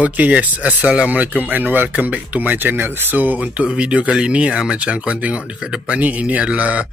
Okay guys, Assalamualaikum and welcome back to my channel. So untuk video kali ni uh, Macam korang tengok dekat depan ni Ini adalah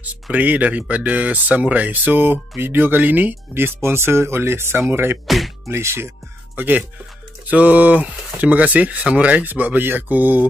spray daripada Samurai. So video kali ni Disponsor oleh Samurai Paint Malaysia. Okay. So terima kasih Samurai Sebab bagi aku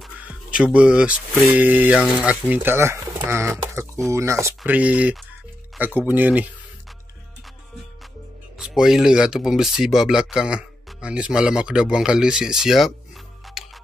Cuba spray yang aku minta lah. Uh, Aku nak spray Aku punya ni. Spoiler ataupun besi bar belakang lah ha, Ni semalam aku dah buang colour siap-siap.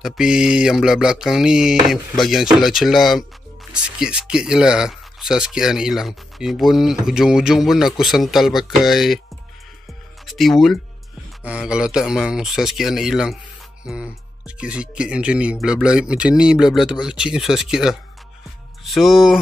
Tapi yang belakang ni Bagian celah-celah Sikit-sikit je lah. Susah sikit lah hilang. Ini pun Ujung-ujung pun aku sental pakai Steel wool. Ha, Kalau tak memang Susah sikit lah hilang. Hmm, Sikit-sikit macam ni. Belah-belah macam ni Belah-belah tempat kecil Susah sikit lah. So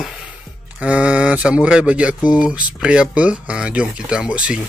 uh, Samurai bagi aku Spray apa? Ha, Jom kita unboxing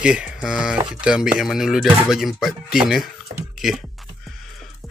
Okay, uh, kita ambil yang mana dulu dia ada bagi 4 tin eh. Okay.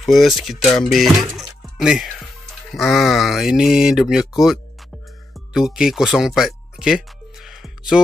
First kita ambil ni. Ah, ini dia punya code 2K04. Okay. So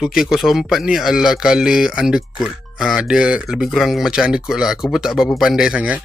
2K04 ni adalah color undercoat. Ah, dia lebih kurang macam undercoat lah. Aku pun tak berapa pandai sangat.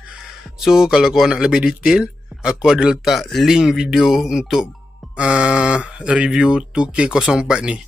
So kalau kau nak lebih detail, aku ada letak link video untuk uh, review 2K04 ni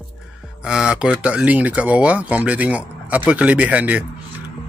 uh, aku letak link dekat bawah korang boleh tengok apa kelebihan dia.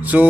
So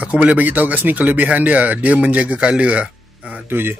aku boleh bagi tahu kat sini kelebihan dia dia menjaga color lah. Uh, tu je.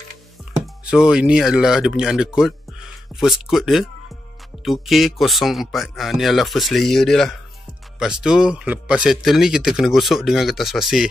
So ini adalah dia punya undercoat. First coat dia 2K04 uh, ni adalah first layer dia lah. Lepas tu lepas settle ni kita kena gosok dengan kertas pasir.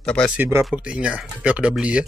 Kertas pasir berapa aku tak ingat tapi aku dah beli ya.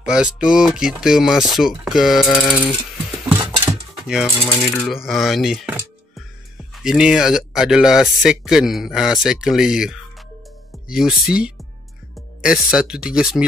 Lepas tu kita masukkan yang mana dulu? Ha, ni ini adalah second uh, second layer. UC S139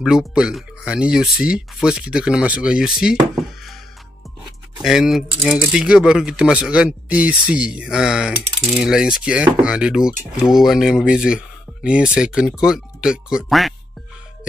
Blue Pearl. Ha, ni UC first kita kena masukkan UC and yang ketiga baru kita masukkan TC ha, ni lain sikit eh. Ha, dia dua, dua warna yang berbeza. Ni second coat third coat.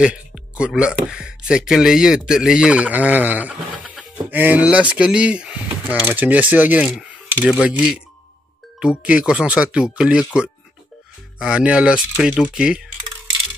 Eh coat pula. Second layer third layer. Ha. and last kali ha, macam biasa lah geng dia bagi 2K01 clear coat ha, ni adalah spray 2K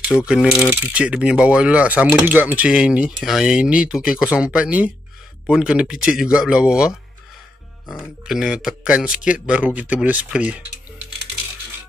so kena picit dia punya bawah dulu lah. Sama juga macam yang ini. Ha, yang ini 2K04 ni pun kena picit juga belah bawah. Ha, kena tekan sikit baru kita boleh spray.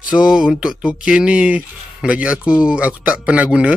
So untuk 2K ni bagi aku aku tak pernah guna.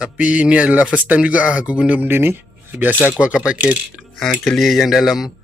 Tapi ini adalah first time juga lah aku guna benda ni. Biasa aku akan pakai uh, clear yang dalam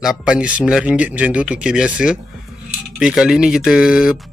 8-9 ringgit macam tu 2K biasa. Tapi kali ni kita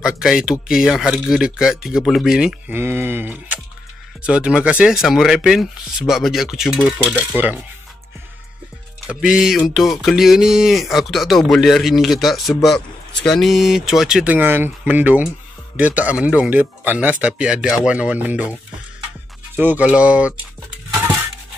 pakai 2K yang harga dekat 30 lebih ni. Hmm. So terima kasih Samurai Pen Sebab bagi aku cuba produk korang. Tapi untuk clear ni Aku tak tahu boleh hari ni ke tak Sebab sekarang ni cuaca tengah mendung. Dia tak mendung Dia panas tapi ada awan-awan mendung. So kalau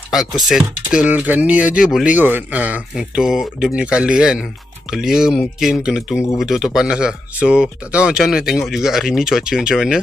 aku settlekan ni aja boleh kot. Ha, untuk dia punya colour kan. Clear mungkin kena tunggu betul-betul panas lah. So tak tahu macam mana. Tengok juga hari ni cuaca macam mana.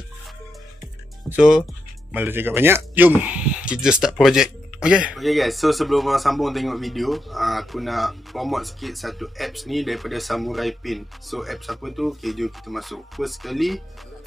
So malas cakap banyak. Jom kita start projek Okay. okay guys, so sebelum korang sambung tengok video uh, Aku nak promote sikit satu apps ni daripada Samurai Pin So apps apa tu, okay jom kita masuk. First kali,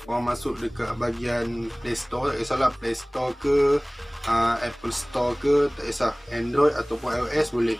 korang masuk dekat bahagian Play Store Tak kisahlah Play Store ke uh, Apple Store ke Tak kisah. Android ataupun iOS boleh.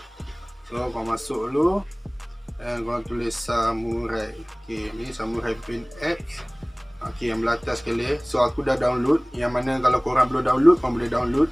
So korang masuk dulu Dan korang tulis Samurai. Okay, ni Samurai Pin apps Okay, yang belah atas sekali. So aku dah download. Yang mana kalau korang belum download, korang boleh download.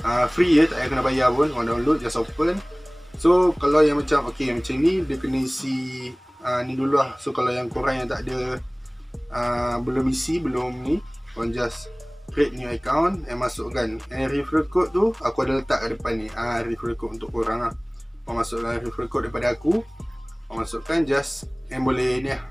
Uh, free ya tak payah kena bayar pun. Orang download just open. So kalau yang macam okay macam ni dia kena isi uh, ni dulu lah. So kalau yang korang yang tak ada uh, belum isi belum ni. Korang just create new account and masukkan. And referral code tu aku ada letak kat depan ni. Uh, referral code untuk korang lah. Korang masukkan referral code daripada aku. Korang masukkan just And boleh ni lah.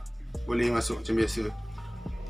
Boleh masuk macam biasa.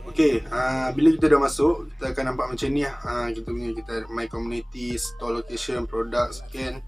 Okay, uh, bila kita dah masuk, kita akan nampak macam ni lah. Uh, Kita punya, kita My Community, Store Location, Product, Scan.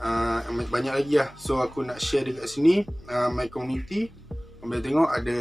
Uh, Banyak lagi lah. So aku nak share dekat sini. Uh, My Community. Korang boleh tengok ada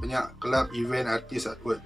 banyak club, event, artis, artwork.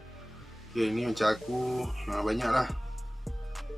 Okay, ni macam aku uh, Banyak lah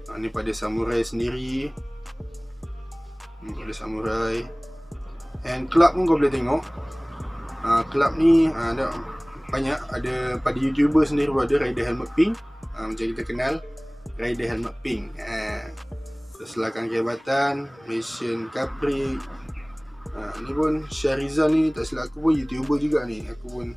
uh, Ni pada Samurai sendiri. Hmm, Pada Samurai. And club pun kau boleh tengok. Uh, Club ni uh, ada banyak. Ada pada YouTuber sendiri pun ada Rider Helmet Pink. Uh, macam kita kenal Rider Helmet Pink. Uh, Selakan Kehebatan Mission Capri. Uh, ni pun Syarizal ni tak silap aku pun YouTuber juga ni. Aku pun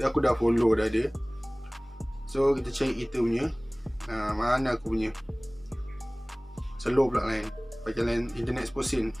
aku dah follow dah ada so kita cari kita punya. Uh, mana aku punya? Slow pula lain. Pakai lain internet sposin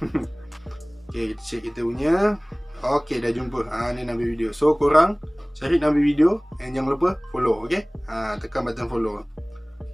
ok kita check kita punya. Ok dah jumpa. Ha, ni nama video. So korang cari nama video and jangan lupa follow ok ha, tekan button follow.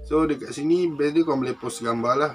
So dekat sini best dia korang boleh post gambar lah.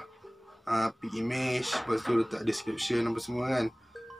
Ha, pick image lepas tu letak description apa semua kan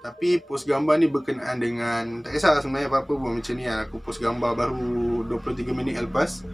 tapi post gambar ni berkenaan dengan tak kisah sebenarnya apa-apa pun macam ni lah. Aku post gambar baru 23 minit lepas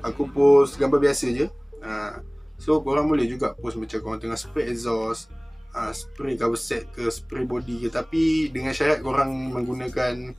aku post gambar biasa je. Ha, so korang boleh juga post macam korang tengah spray exhaust uh, spray cover set ke spray body ke. Tapi dengan syarat korang menggunakan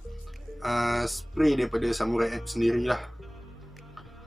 uh, spray daripada Samurai App sendirilah.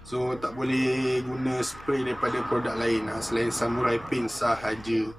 So tak boleh guna spray daripada produk lain uh, selain Samurai Paint sahaja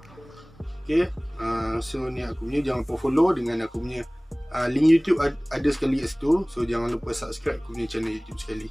Okay, uh, so ni aku punya jangan lupa follow dengan aku punya uh, link YouTube ad- ada sekali kat situ. So jangan lupa subscribe aku punya channel YouTube sekali.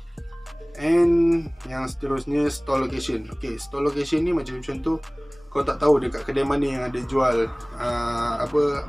And yang seterusnya store location. Okay, store location ni macam contoh kau tak tahu dekat kedai mana yang ada jual uh, apa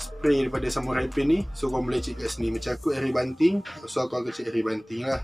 spray daripada samurai paint ni. So kau boleh cek kat sini. Macam aku Eri Banting. So aku akan cek Eri Banting lah.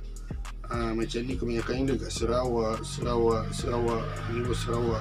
Uh, macam ni kebanyakan dekat Sarawak Sarawak Sarawak pun Sarawak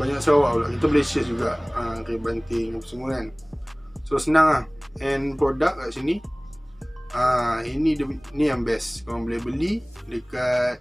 banyak Sarawak pula. Kita boleh share juga uh, Eri Banting apa semua kan. So senang lah. And produk kat sini uh, ini ni yang best. Kau boleh beli dekat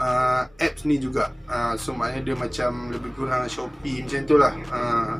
uh, apps ni juga. Uh, so maknanya dia macam lebih kurang Shopee macam tu lah. Uh,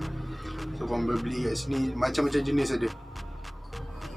so korang boleh beli kat sini. Macam-macam jenis ada.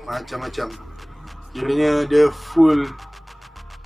Macam-macam. Kiranya dia full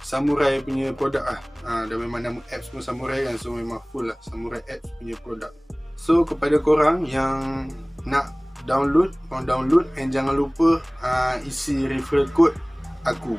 Samurai punya produk lah. Uh, dan memang nama apps pun Samurai kan so memang full lah Samurai apps punya produk. So kepada korang yang nak download korang download and jangan lupa uh, isi referral code aku.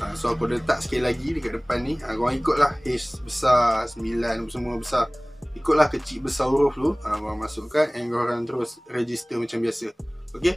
Ha, so aku letak sekali lagi dekat depan ni. Ha, Korang ikutlah. H besar 9 semua besar. Ikutlah kecil besar huruf tu. Ha, Korang masukkan And korang terus register macam biasa. Okay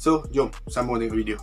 So jom sambung tengok video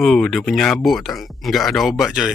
Oh, dia punya abuk tak enggak ada obat coy.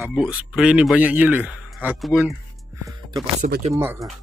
Abuk spray ni banyak gila. Aku pun terpaksa pakai mask lah.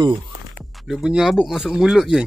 Oh, dia punya abuk masuk mulut je.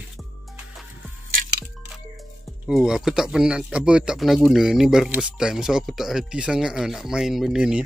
Oh, aku tak pernah apa tak pernah guna. Ni baru first time. So aku tak reti sangat lah nak main benda ni.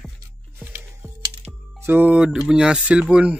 So dia punya hasil pun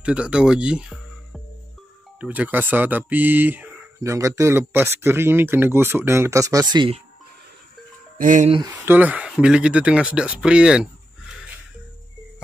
kita tak tahu lagi. Dia macam kasar tapi orang kata lepas kering ni kena gosok dengan kertas pasir. And itulah bila kita tengah sedap spray kan.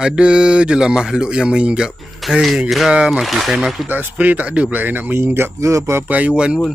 Ada je lah makhluk yang menginggap. Hei geram aku. Time aku tak spray tak ada pula yang nak menginggap ke apa-apa haiwan pun.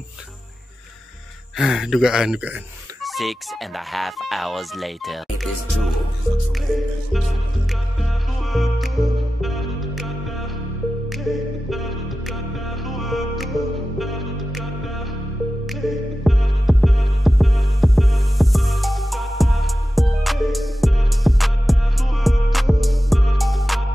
dugaan, dugaan. Six and a half hours later.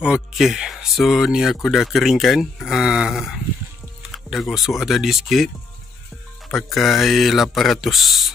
Okay, so ni aku dah keringkan. Uh, Dah gosok tadi sikit. Pakai 800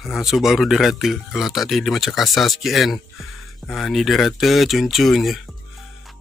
uh, So baru dia rata. Kalau tak dia macam kasar sikit kan. Uh, Ni dia rata cun-cun je.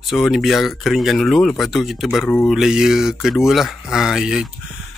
So ni biar keringkan dulu. Lepas tu kita baru layer kedua lah. Uh, ya,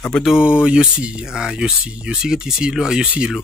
Apa tu? UC uh, UC UC ke TC dulu? Uh, UC dulu.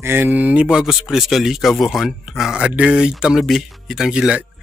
And ni pun aku spray sekali cover horn. Uh, Ada hitam lebih Hitam kilat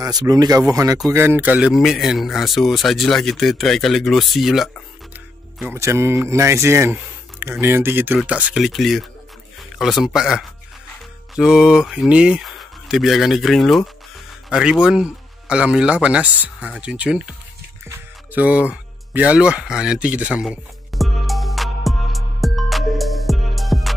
Ha, sebelum ni cover horn aku kan color matte kan. Ha, so sajalah kita try color glossy pula. Tengok macam nice je kan. Ha, ni nanti kita letak sekali clear. Kalau sempat lah. So ini kita biarkan dia green dulu. Hari pun Alhamdulillah panas. Ha, cun-cun. So biar lu lah. Ha, nanti kita sambung.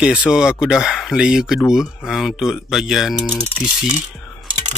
Okay, so aku dah layer kedua uh, untuk bahagian TC.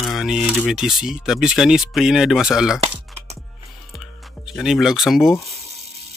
Uh, ni dia punya TC. Tapi sekarang ni spray ni ada masalah. Sekarang ni bila aku sambung.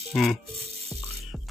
Hmm.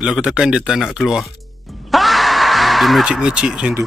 Bila aku tekan dia tak nak keluar. Uh, dia mecik-mecik macam tu.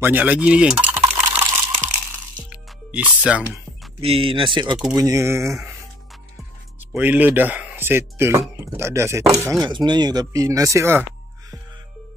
Banyak lagi ni geng. Isang. Tapi nasib aku punya spoiler dah settle. Tak ada settle sangat sebenarnya. Tapi nasib lah.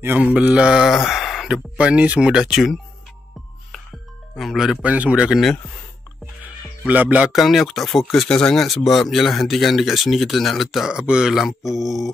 Yang belah depan ni semua dah cun. Yang belah depan ni semua dah kena. Belah belakang ni aku tak fokuskan sangat Sebab jelah nanti kan dekat sini kita nak letak apa lampu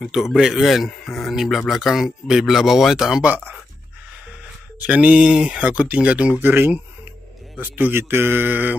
Untuk brake tu kan. Ha, Ni belah belakang, belah bawah ni tak nampak. Sekarang ni aku tinggal tunggu kering. Lepas tu kita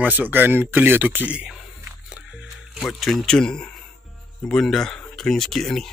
masukkan clear tu ki Buat cun-cun. Ni pun dah kering sikit ni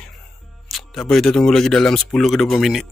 tak apa kita tunggu lagi dalam 10 ke 20 minit.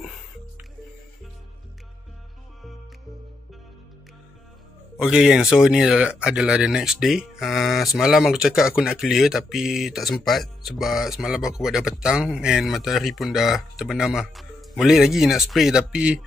Okay gang, so ni adalah the next day. Uh, Semalam aku cakap aku nak clear tapi tak sempat Sebab semalam aku buat dah petang And matahari pun dah terbenam lah Boleh lagi nak spray tapi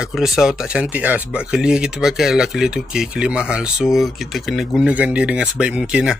Aku risau tak cantik lah Sebab clear kita pakai adalah clear 2K Clear mahal. So kita kena gunakan dia dengan sebaik mungkin lah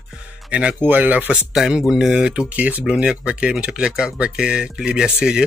And aku adalah first time guna 2K Sebelum ni aku pakai macam aku cakap Aku pakai clear biasa je.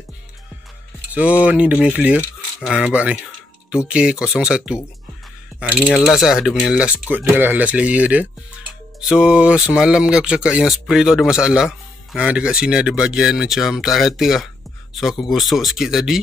So ni dia punya clear. Ha, Nampak ni? 2K01 ha, Ni yang last lah. Dia punya last coat dia lah Last layer dia. So semalam aku cakap yang spray tu ada masalah. Ha, Dekat sini ada bahagian macam tak rata lah. So aku gosok sikit tadi.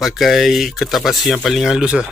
Pakai ketapasi yang paling halus lah.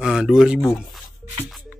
Ha, 2000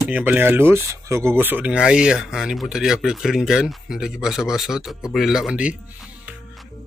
Ni yang paling halus. So aku gosok dengan air. Lah ha, Ni pun tadi aku dah keringkan. Lagi basah-basah. Tak apa boleh lap nanti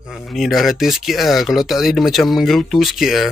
ha, Ni dah rata sikit lah. Kalau tak tadi dia macam menggerutu sikit lah.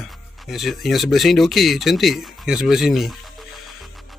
Yang, yang sebelah sini dia okey. Cantik Yang sebelah sini.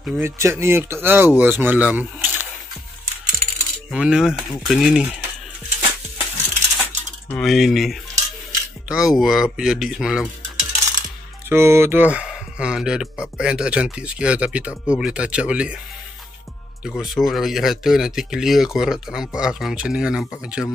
Dia punya cat ni aku tak tahu lah semalam. Yang mana? Bukan ni. Ha ini. Tahu lah apa jadi semalam. So tu lah ha, Dia ada part-part yang tak cantik sikit lah Tapi tak apa boleh touch up balik. Dia gosok dah bagi rata Nanti clear aku harap tak nampak lah. Kalau macam ni kan nampak macam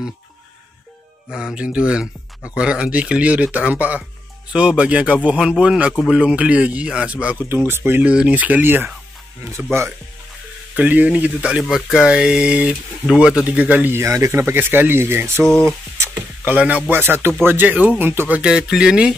ha, Macam tu kan. Aku harap nanti clear dia tak nampak lah. So bagian cover horn pun aku belum clear lagi. Ha, Sebab aku tunggu spoiler ni sekali lah. Hmm, Sebab clear ni kita tak boleh pakai Dua atau tiga kali. Ha, Dia kena pakai sekali kan So Kalau nak buat satu projek tu Untuk pakai clear ni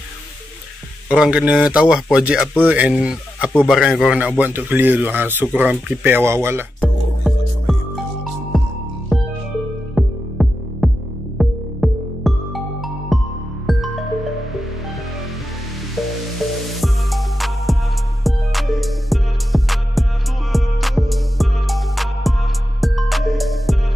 korang kena tahu lah projek apa and apa barang yang korang nak buat untuk clear tu ha. so korang prepare awal-awal lah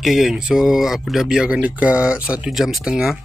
Okay geng. So aku dah biarkan dekat Satu jam setengah.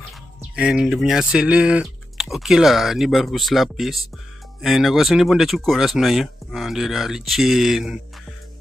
And dia punya hasil dia Okay lah. Ni baru selapis. And aku rasa ni pun dah cukup lah sebenarnya. Ha, Dia dah licin.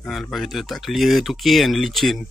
Ha, Lepas kita tak clear tu okay kan Dia licin.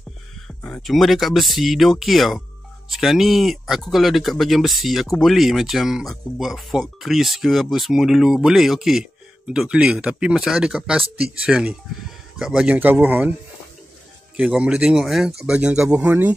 Ha, Cuma dekat besi Dia okay tau. Sekarang ni Aku kalau dekat bahagian besi Aku boleh macam Aku buat fork crease ke Apa semua dulu. Boleh okay. Untuk clear. Tapi masalah dekat plastik sekarang ni. Kat bahagian cover horn Okay korang boleh tengok eh Kat bahagian cover horn ni.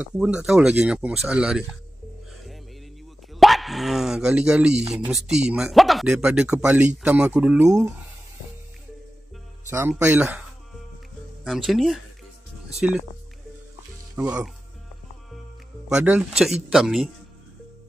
Aku pun tak tahu lagi Apa masalah dia. Ha, kali-kali mesti daripada kepala hitam aku dulu sampailah. Ha, macam ni lah sila. Nampak tau. Padahal cat hitam ni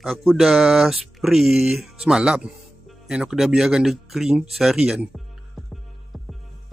aku dah spray semalam and aku dah biarkan dia kering seharian.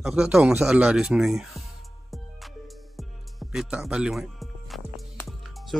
Aku tak tahu masalah dia sebenarnya petak paling mat. so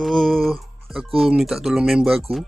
aku minta tolong member aku.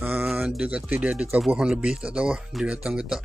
Uh, dia kata dia ada cover horn lebih tak tahu lah dia datang ke tak.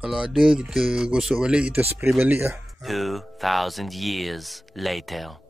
Kalau ada kita gosok balik kita spray balik lah. 2,000 years later.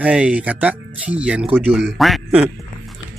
Hai kata Sian kojol.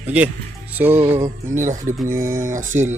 Okay So inilah dia punya hasil.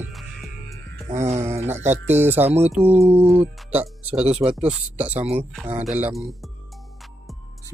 Ha, Nak kata sama tu Tak 100% tak sama ha, Dalam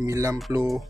92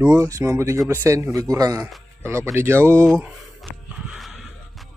93% lebih kurang lah. Kalau pada jauh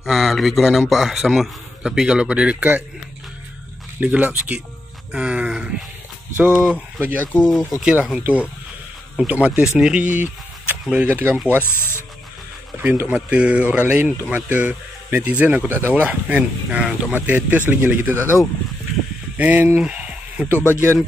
ha, Lebih kurang nampak lah sama. Tapi kalau pada dekat Dia gelap sikit. Ha, So bagi aku okey lah untuk untuk mata sendiri. Boleh katakan puas. Tapi untuk mata orang lain untuk mata netizen aku tak tahulah kan? Ha, untuk mata haters lagi lagi kita tak tahu. And untuk bahagian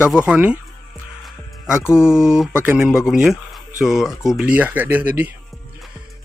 cover horn ni aku pakai member aku punya. So aku beli lah kat dia tadi.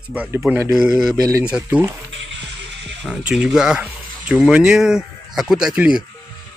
Sebab dia pun ada balance satu. Ha, cun juga lah. Cumanya aku tak clear.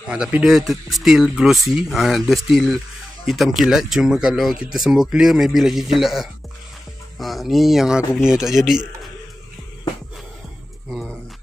Ha, tapi dia still glossy. Ha, dia still hitam kilat. Cuma kalau kita sembuh clear maybe lagi kilat lah. Ha, ni yang aku punya tak jadi. Ha,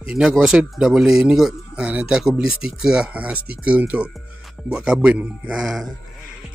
ini aku rasa dah boleh. Ni kot. Ha, nanti aku beli stiker lah. Ha, stiker untuk buat carbon. Ha,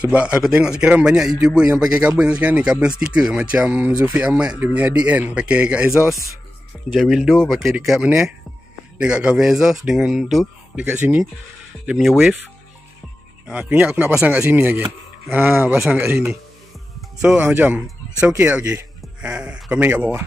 sebab aku tengok sekarang banyak youtuber yang pakai carbon sekarang ni. Carbon stiker macam Zulfi Ahmad dia punya adik kan pakai kat exhaust Jawildo pakai dekat mana eh? Dekat cover exhaust dengan tu dekat sini. Dia punya wave. Ha, aku ingat aku nak pasang kat sini lagi. Ha, pasang kat sini. So ha, macam so okay tak okay. Ha, komen kat bawah.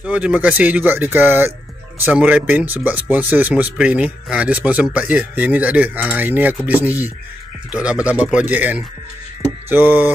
So terima kasih juga dekat Samurai Paint sebab sponsor semua spray ni. Ha, dia sponsor 4 je. Yang ni tak ada. Ha, ini aku beli sendiri untuk tambah-tambah projek kan. So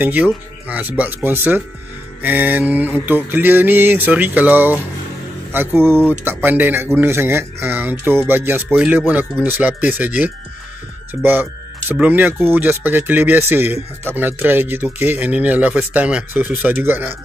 thank you ha, sebab sponsor. And untuk clear ni sorry kalau aku tak pandai nak guna sangat. Ha, untuk bahagian spoiler pun aku guna selapis saja. Sebab sebelum ni aku just pakai clear biasa je. Tak pernah try lagi 2K and ini adalah first time lah. So susah juga nak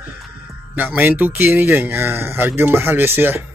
nak main 2K ni geng. Ha, harga mahal biasa lah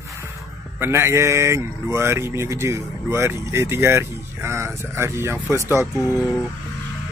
penat geng 2 hari punya kerja 2 hari eh 3 hari ha, hari yang first tu aku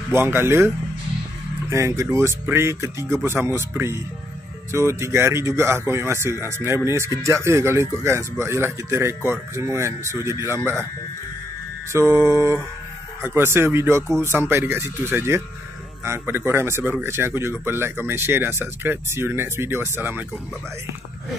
buang color and kedua spray ketiga pun sama spray So 3 hari juga aku ambil masa ha, Sebenarnya benda ni sekejap je kalau ikut kan Sebab yelah kita record semua kan So jadi lambat lah So aku rasa video aku sampai dekat situ saja. Ha, kepada korang yang masih baru kat channel aku juga lupa like, comment, share dan subscribe. See you in the next video. Assalamualaikum. Bye bye.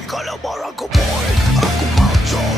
Kalau barang aku boy, aku control